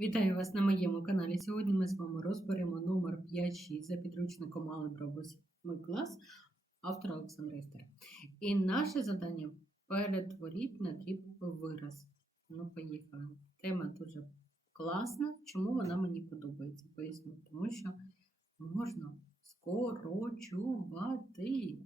Вітаю вас на моєму каналі. Сьогодні ми з вами розберемо номер 5-6 за підручником Алgebra 8 клас автора Олександра Істера. І наше завдання перетворіть на дріб вираз. Ну, поїхали. Тема дуже класна. Чому вона мені подобається? Поясню. Тому що можна скорочувати.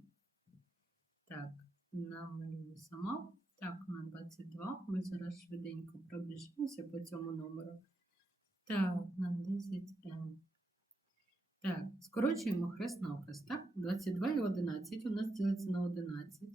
Так, намалюю сама. Так, на 22. Ми зараз швиденько пробіжимося по цьому номеру. Так, на 10 М. Так, скорочуємо хрест на хрест. Так, 22 і 11 у нас ділиться на 11.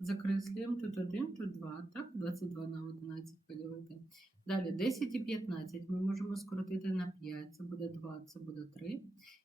Закреслюємо тут 1, тут 2. Так, 22 на 11 поділити. Далі 10 і 15 ми можемо скоротити на 5. Це буде 2, це буде 3.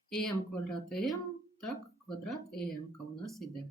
І m квадрат m, так, квадрат і m у нас йде.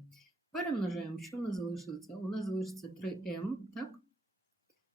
Перемножаємо, що у нас залишиться? У нас залишиться 3m, так?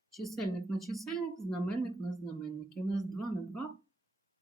Чисельник на чисельник, знаменник на знаменник. І у нас 2 на 2,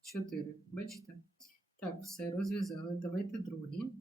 4. Бачите? Так, все, розв'язали. Давайте другий.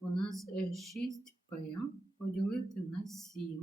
У нас 6p поділити на 7,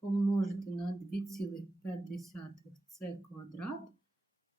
помножити на 2,5 це квадрат,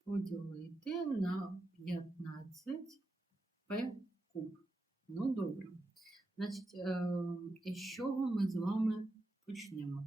поділити на 15p куб. Ну, добре. Значить, е, із чого ми з вами почнемо?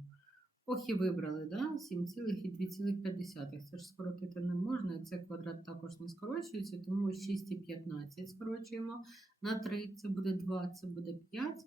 Ох, і вибрали, да? 7,2,5. Це ж скоротити не можна, і це квадрат також не скорочується, тому 6 і 15 скорочуємо на 3, це буде 2, це буде 5.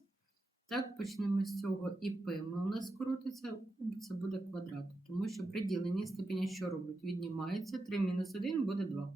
Так, почнемо з цього. І P ми у нас скоротиться, куб це буде квадрат. Тому що при діленні що робить? Віднімається 3 мінус 1 буде 2.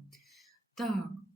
Так.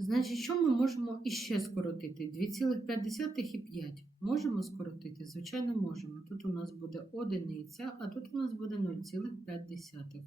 Значить, що ми можемо іще скоротити? 2,5 і 5. Можемо скоротити? Звичайно, можемо. Тут у нас буде одиниця, а тут у нас буде 0,5.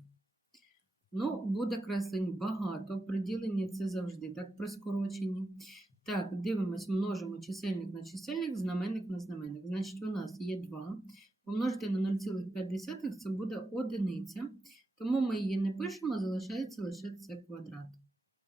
Ну, буде креслень багато. При діленні це завжди так при скороченні. Так, дивимось, множимо чисельник на чисельник, знаменник на знаменник. Значить, у нас є 2. Помножити на 0,5 це буде одиниця. Тому ми її не пишемо, залишається лише це квадрат.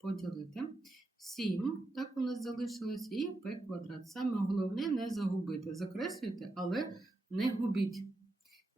Поділити. 7, так у нас залишилось, і p квадрат. Саме головне не загубити. Закреслюйте, але не губіть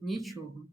нічого.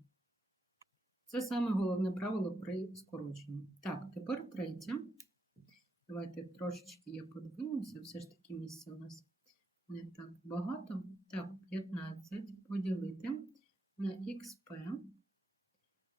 Це саме головне правило при скороченні. Так, тепер третє. Давайте трошечки я подивимося, все ж таки місця у нас не так багато. Так, 15 поділити на xp,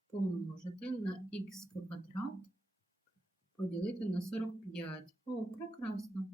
помножити на х квадрат поділити на 45. О, прекрасно.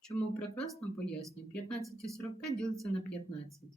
Чому прекрасно поясню? 15 і 45 ділиться на 15.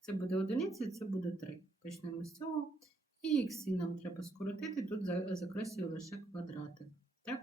Це буде одиниця, це буде 3. Почнемо з цього. І х нам треба скоротити, тут закреслюю лише квадратик. Так?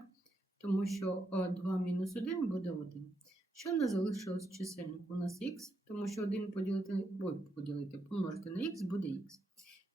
Тому що 2 мінус 1 буде 1. Що не залишилось в чисельнику? У нас х, тому що 1 поділити, ой, поділити, помножити на х буде х.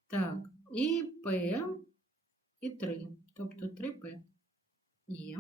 Так, і p і 3, тобто 3p є.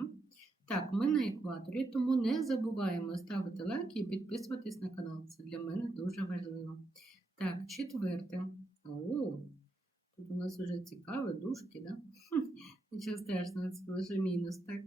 Так, ми на екваторі, тому не забуваємо ставити лайки і підписуватись на канал. Це для мене дуже важливо. Так, четверте. О, тут у нас вже цікаві дужки, да? Нічого страшного, це лише мінус, так?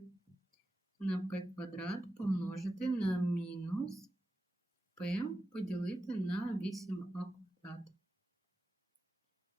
На p квадрат помножити на мінус p поділити на 8а квадрат.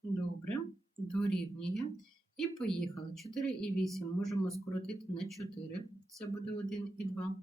Добре, дорівнює. І поїхали. 4 і 8 можемо скоротити на 4. Це буде 1 і 2.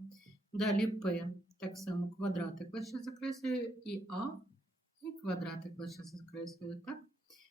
Далі P, так само квадратик лише закреслюю, і А, і квадратик лише закреслюю. так?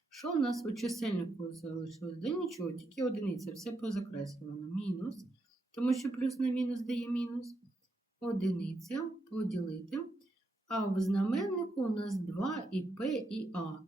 Що у нас у чисельнику залишилось? Да нічого, тільки одиниця, все позакреслювано. Мінус. Тому що плюс на мінус дає мінус. Одиниця поділити. А в знаменнику у нас 2 і P, і А.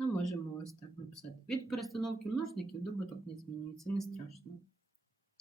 Ну, можемо ось так написати. Від перестановки множників добуток не змінюється, не страшно.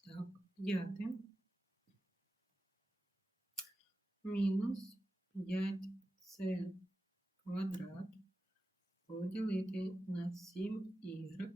Так, п'яте. Мінус 5c квадрат поділити на 7y,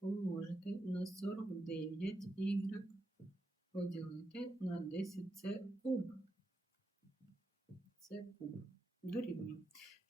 помножити на 49y, поділити на 10c куб. Це куб. Дорівнює.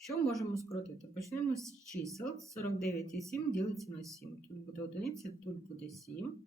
Що можемо скоротити? Почнемо з чисел. 49,7 ділиться на 7. Тут буде одиниця, тут буде 7.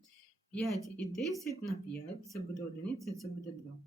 5 і 10 на 5, це буде одиниця, це буде 2.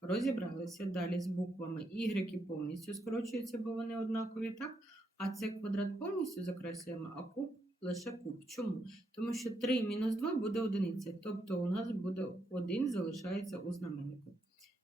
Розібралися далі з буквами Y повністю скорочуються, бо вони однакові, так? А це квадрат повністю закреслюємо, а куб лише куб. Чому? Тому що 3 мінус 2 буде одиниця, тобто у нас буде 1 залишається у знаменнику.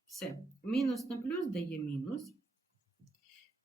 Все. Мінус на плюс дає мінус.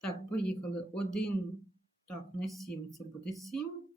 Так, поїхали. 1 так, на 7 це буде 7.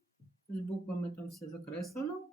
З буквами там все закреслено.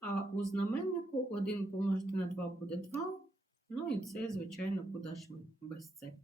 А у знаменнику 1 помножити на 2 буде 2. Ну і це, звичайно, куди ж ми без це.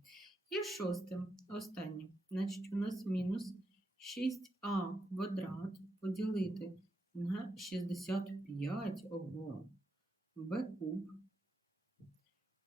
І шосте, останнє. Значить, у нас мінус 6а квадрат поділити на 65 ого, b куб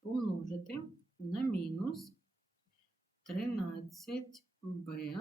помножити на мінус 13b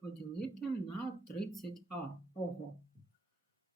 поділити на 30а. Ого.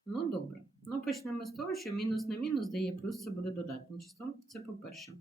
Ну, добре. Ну, почнемо з того, що мінус на мінус дає плюс, це буде додатнім числом. Це по-перше.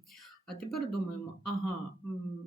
А тепер думаємо, ага,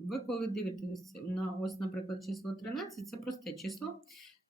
ви коли дивитесь на ось, наприклад, число 13, це просте число.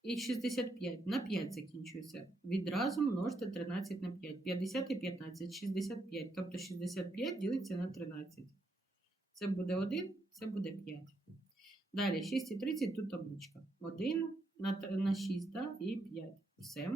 І 65 на 5 закінчується. Відразу множте 13 на 5. 50 і 15, 65. Тобто 65 ділиться на 13. Це буде 1, це буде 5. Далі 6 і 30, тут табличка. 1 на, на 6 да, і 5. Все.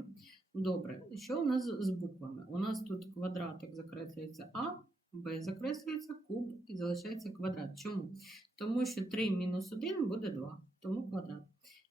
Добре. Що у нас з буквами? У нас тут квадратик закреслюється А, Б закреслюється куб і залишається квадрат. Чому? Тому що 3 мінус 1 буде 2, тому квадрат.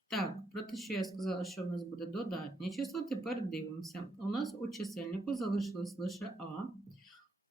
Так, про те, що я сказала, що в нас буде додатнє число, тепер дивимося. У нас у чисельнику залишилось лише А,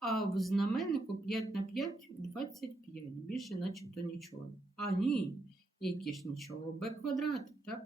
а в знаменнику 5 на 5 25. Більше начебто нічого. А, ні, які ж нічого. Б квадрат, так?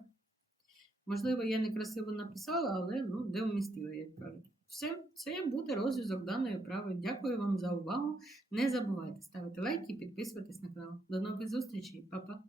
Можливо, я некрасиво написала, але ну, де вмістила, як кажуть. Все, це буде розв'язок даної вправи. Дякую вам за увагу. Не забувайте ставити лайки і підписуватись на канал. До нових зустрічей, Па-па!